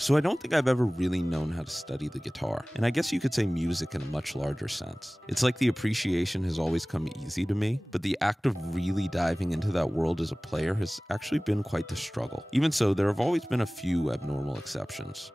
So I don't think I've ever really known how to study the guitar. And I guess you could say music in a much larger sense. It's like the appreciation has always come easy to me, but the act of really diving into that world as a player has actually been quite the struggle. Even so, there have always been a few abnormal exceptions.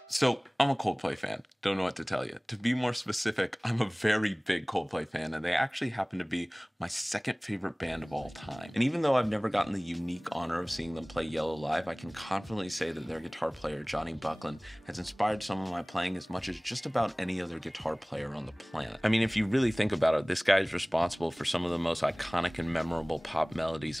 So I'm a Coldplay fan. Don't know what to tell you. To be more specific, I'm a very big Coldplay fan, and they actually happen to be my second favorite band of all time. And even though I've never gotten the unique honor of seeing them play Yellow live, I can confidently say that their guitar player, Jonny Buckland, has inspired some of my playing as much as just about any other guitar player on the planet. I mean, if you really think about it, this guy is responsible for some of the most iconic and memorable pop melodies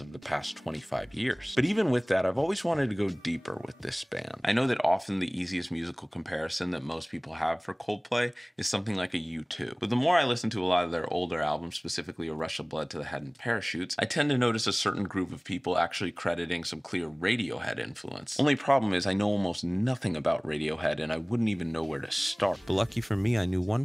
of the past 25 years. But even with that, I've always wanted to go deeper with this band. I know that often the easiest musical comparison that most people have for Coldplay is something like a U2. But the more I listen to a lot of their older albums, specifically A Rush of Blood to the Head and Parachutes, I tend to notice a certain group of people actually crediting some clear Radiohead influence. Only problem is I know almost nothing about Radiohead and I wouldn't even know where to start. But lucky for me, I knew one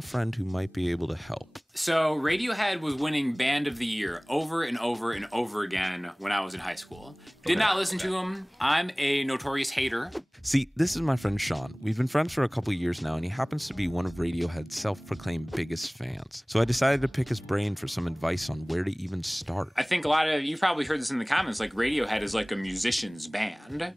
friend who might be able to help. So Radiohead was winning Band of the Year over and over and over again when I was in high school. Did Okay, not listen okay. to him. I'm a notorious hater. See, this is my friend Sean. We've been friends for a couple years now, and he happens to be one of Radiohead's self proclaimed biggest fans. So I decided to pick his brain for some advice on where to even start. I think a lot of you probably heard this in the comments. Like Radiohead is like a musician's band.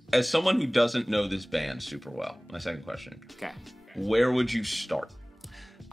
As someone who doesn't know this band super well, my second question, Okay. where would you start?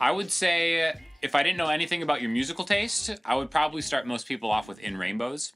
I would say if I didn't know anything about your musical taste, I would probably start most people off with In Rainbows.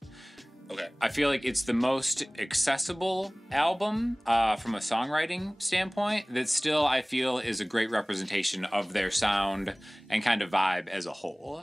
Okay. I feel like it's the most accessible album uh, from a songwriting standpoint that still I feel is a great representation of their sound and kind of vibe as a whole.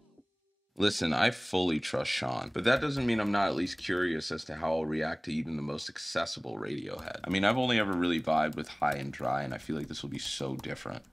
Listen, I fully trust Sean, but that doesn't mean I'm not at least curious as to how I'll react to even the most accessible Radiohead. I mean, I've only ever really vibed with High and Dry, and I feel like this will be so different.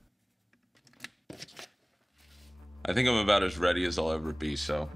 I think I'm about as ready as I'll ever be, so.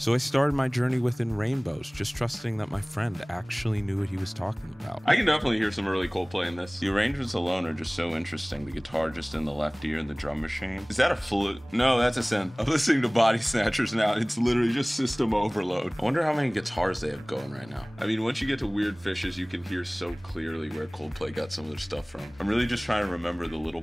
So I started my journey with In Rainbows, just trusting that my friend actually knew what he was talking about. I can definitely hear some early Coldplay in this. The arrangements alone are just so interesting. The guitar just in the left ear and the drum machine. Is that a flute? No, that's a synth. I'm listening to Body Snatchers now. It's literally just system overload. I wonder how many guitars they have going right now. I mean, once you get to Weird Fishes, you can hear so clearly where Coldplay got some of their stuff from. I'm really just trying to remember the little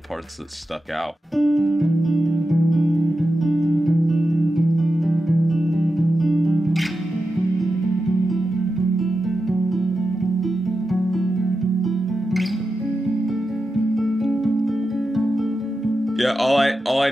parts that stuck out.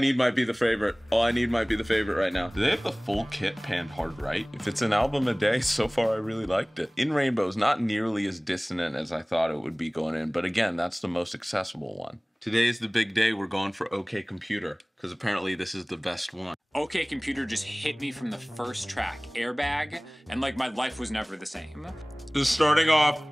Need might be the favorite. All I need might be the favorite right now. Do they have the full kit panned hard right? If it's an album a day, so far I really liked it. In Rainbows, not nearly as dissonant as I thought it would be going in, but again, that's the most accessible one. Today is the big day. We're going for OK Computer because apparently this is the best one. OK Computer just hit me from the first track, Airbag, and like my life was never the same. Just starting off,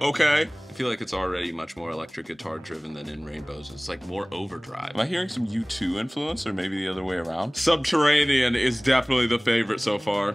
okay. I feel like it's already much more electric guitar driven than in Rainbows. It's like more overdrive. Am I hearing some U2 influence or maybe the other way around? Subterranean is definitely the favorite so far.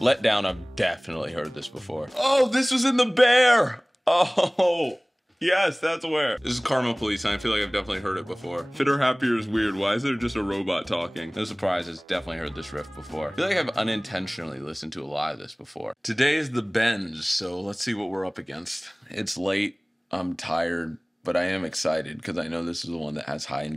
Let Down, I've definitely heard this before. Oh, this was in The Bear! Oh, yes, that's where. This is Karma Police, and I feel like I've definitely heard it before. Fitter Happier is weird. Why is there just a robot talking? No surprises, definitely heard this riff before. I feel like I've unintentionally listened to a lot of this before. Today is the Bends, so let's see what we're up against. It's late, I'm tired, but I am excited because I know this is the one that has high and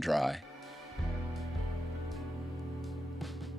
dry.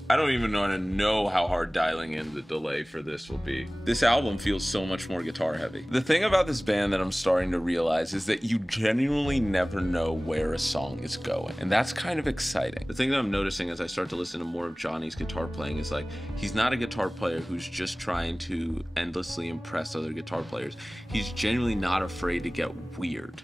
I don't even want to know how hard dialing in the delay for this will be. This album feels so much more guitar heavy. The thing about this band that I'm starting to realize is that you genuinely never know where a song is going. And that's kind of exciting. The thing that I'm noticing as I start to listen to more of Jonny's guitar playing is like, he's not a guitar player who's just trying to endlessly impress other guitar players. He's genuinely not afraid to get weird.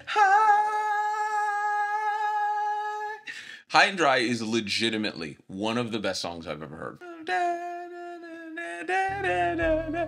High and Dry is legitimately one of the best songs I've ever heard.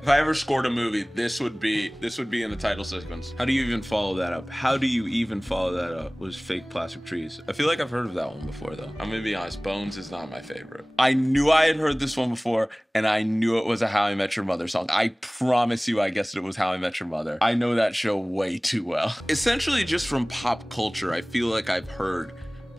If I ever scored a movie, this would be this would be in the title sequence. How do you even follow that up? How do you even follow that up? Was fake plastic trees? I feel like I've heard of that one before though. I'm gonna be honest, Bones is not my favorite. I knew I had heard this one before, and I knew it was a How I Met Your Mother song. I promise you, I guessed it was How I Met Your Mother. I know that show way too well. Essentially, just from pop culture, I feel like I've heard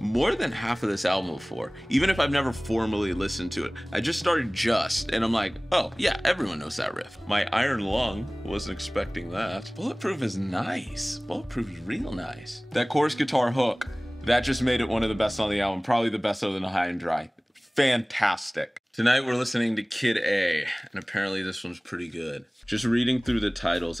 more than half of this album before, even if I've never formally listened to it. I just started just, and I'm like, oh, yeah, everyone knows that riff. My Iron Lung wasn't expecting that. Bulletproof is nice. Bulletproof is real nice. That chorus guitar hook, that just made it one of the best on the album, probably the best other than High and Dry. Fantastic. Tonight we're listening to Kid A, and apparently this one's pretty good. Just reading through the titles,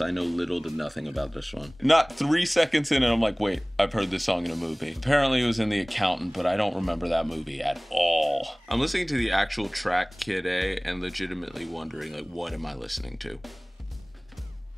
I know little to nothing about this one. Not three seconds in, and I'm like, wait, I've heard this song in a movie. Apparently it was in The Accountant, but I don't remember that movie at all. I'm listening to the actual track Kid A and legitimately wondering, like, what am I listening to?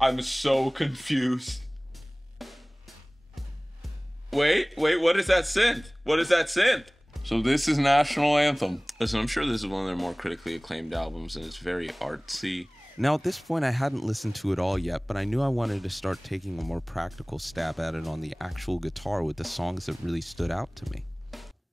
I'm so confused. Wait, wait, what is that synth? What is that synth? So this is National Anthem. Listen, I'm sure this is one of their more critically acclaimed albums, and it's very artsy. Now, at this point, I hadn't listened to it all yet, but I knew I wanted to start taking a more practical stab at it on the actual guitar with the songs that really stood out to me.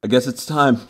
I guess it's time.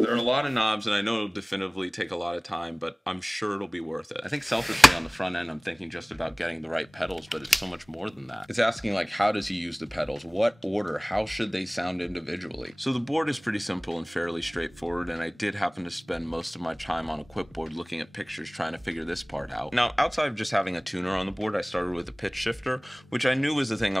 There are a lot of knobs, and I know it'll definitively take a lot of time, but I'm sure it'll be worth it. I think selfishly on the front end, I'm thinking just about getting the right pedals, but it's so much more than that. It's asking like, how does he use the pedals? What order? How should they sound individually? So the board is pretty simple and fairly straightforward, and I did happen to spend most of my time on Equipboard looking at pictures trying to figure this part out. Now, outside of just having a tuner on the board, I started with a pitch shifter, which I knew was the thing I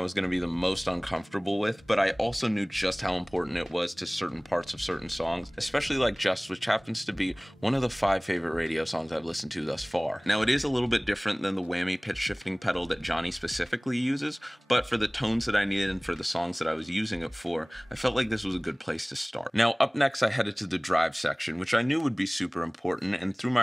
was going to be the most uncomfortable with, but I also knew just how important it was to certain parts of certain songs, especially like Just, which happens to be one of the five favorite radio songs I've listened to thus far. Now, it is a little bit different than the whammy pitch shifting pedal that Jonny specifically uses, but for the tones that I needed and for the songs that I was using it for, I felt like this was a good place to start. Now, up next, I headed to the drive section, which I knew would be super important, and through my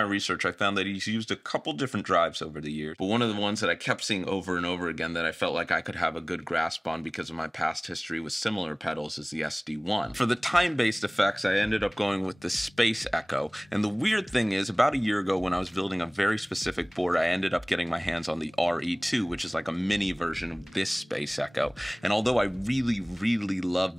research, I found that he's used a couple different drives over the years, but one of the ones that I kept seeing over and over again that I felt like I could have a good grasp on because of my past history with similar pedals is the SD1. For the time-based effects, I ended up going with the Space Echo. And the weird thing is, about a year ago when I was building a very specific board, I ended up getting my hands on the RE2, which is like a mini version of this Space Echo. And although I really, really love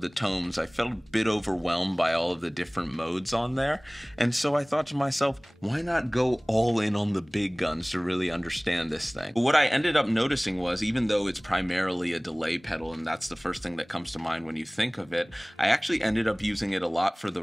the tones, I felt a bit overwhelmed by all of the different modes on there. And so I thought to myself, why not go all in on the big guns to really understand this thing? But what I ended up noticing was, even though it's primarily a delay pedal, and that's the first thing that comes to mind when you think of it, I actually ended up using it a lot for the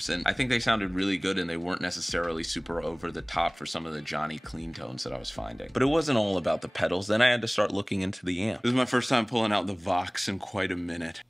reverbs and I think they sounded really good and they weren't necessarily super over the top for some of the Jonny clean tones that I was finding. But it wasn't all about the pedals. Then I had to start looking into the amp. This is my first time pulling out the Vox in quite a minute.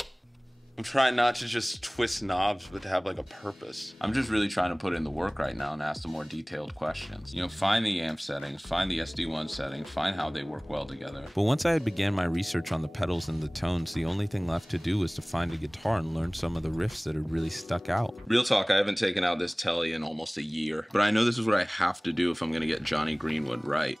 I'm trying not to just twist knobs, but to have like a purpose. I'm just really trying to put in the work right now and ask the more detailed questions. You know, find the amp settings, find the SD1 setting, find how they work well together. But once I had began my research on the pedals and the tones, the only thing left to do was to find a guitar and learn some of the riffs that had really stuck out. Real talk, I haven't taken out this Tele in almost a year, but I know this is what I have to do if I'm gonna get Jonny Greenwood right.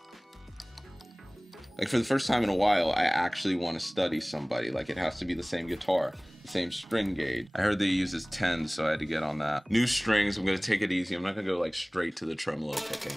Like for the first time in a while, I actually want to study somebody. Like it has to be the same guitar the same string gauge. I heard they use uses 10, so I had to get on that. New strings, I'm gonna take it easy. I'm not gonna go like straight to the tremolo picking.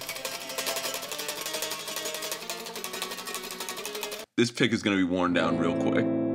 This pick is gonna be worn down real quick.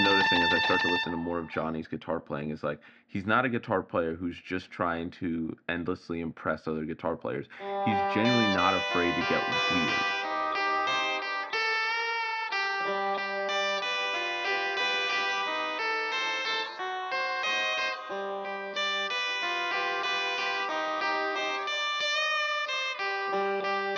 I'm noticing as I start to listen to more of Jonny's guitar playing is like he's not a guitar player who's just trying to endlessly impress other guitar players. He's genuinely not afraid to get weird.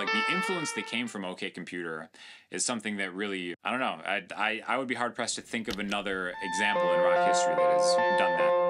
Like the influence that came from OK Computer is something that really I don't know. I I, I would be hard pressed to think of another example in rock history that has done that.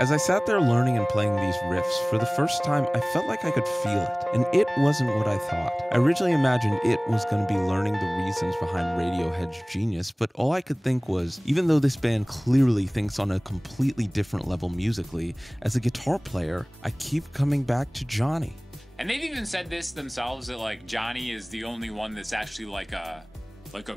As I sat there learning and playing these riffs, for the first time, I felt like I could feel it. And it wasn't what I thought. I originally imagined it was going to be learning the reasons behind Radiohead's genius, but all I could think was even though this band clearly thinks on a completely different level musically, as a guitar player, I keep coming back to Jonny. And they've even said this themselves that like Jonny is the only one that's actually like a like a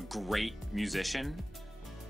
great musician.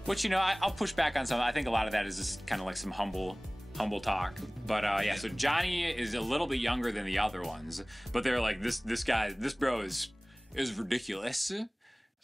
Which you know I, will push back on some. I think a lot of that is just kind of like some humble humble talk. But uh, yeah, so Jonny is a little bit younger than the other ones, but they're like this this guy this bro is is ridiculous.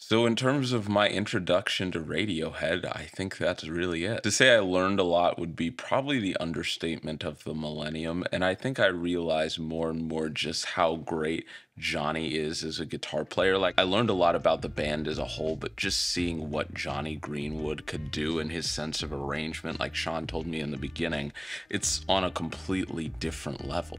So, in terms of my introduction to Radiohead, I think that's really it. To say I learned a lot would be probably the understatement of the millennium, and I think I realized more and more just how great Jonny is as a guitar player. Like, I learned a lot about the band as a whole, but just seeing what Jonny Greenwood could do and his sense of arrangement, like Sean told me in the beginning, it's on a completely different level.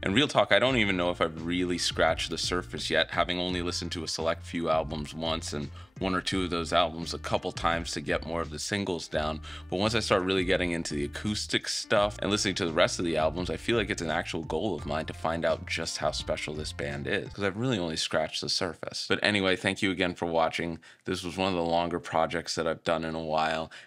And real talk, I don't even know if I've really scratched the surface yet, having only listened to a select few albums once and one or two of those albums a couple times to get more of the singles down. But once I start really getting into the acoustic stuff and listening to the rest of the albums, I feel like it's an actual goal of mine to find out just how special this band is because I've really only scratched the surface. But anyway, thank you again for watching. This was one of the longer projects that I've done in a while,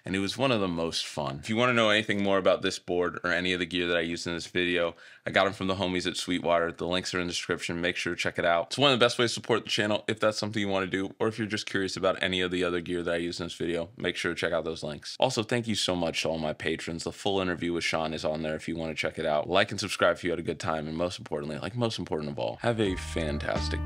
and it was one of the most fun. If you want to know anything more about this board or any of the gear that I used in this video, I got them from the homies at Sweetwater. The links are in the description. Make sure to check it out. It's one of the best ways to support the channel if that's something you want to do, or if you're just curious about any of the other gear that I use in this video, make sure to check out those links. Also, thank you so much to all my patrons. The full interview with Sean is on there if you want to check it out. Like and subscribe if you had a good time, and most importantly, like most important of all, have a fantastic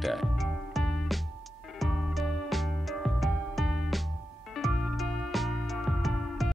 day.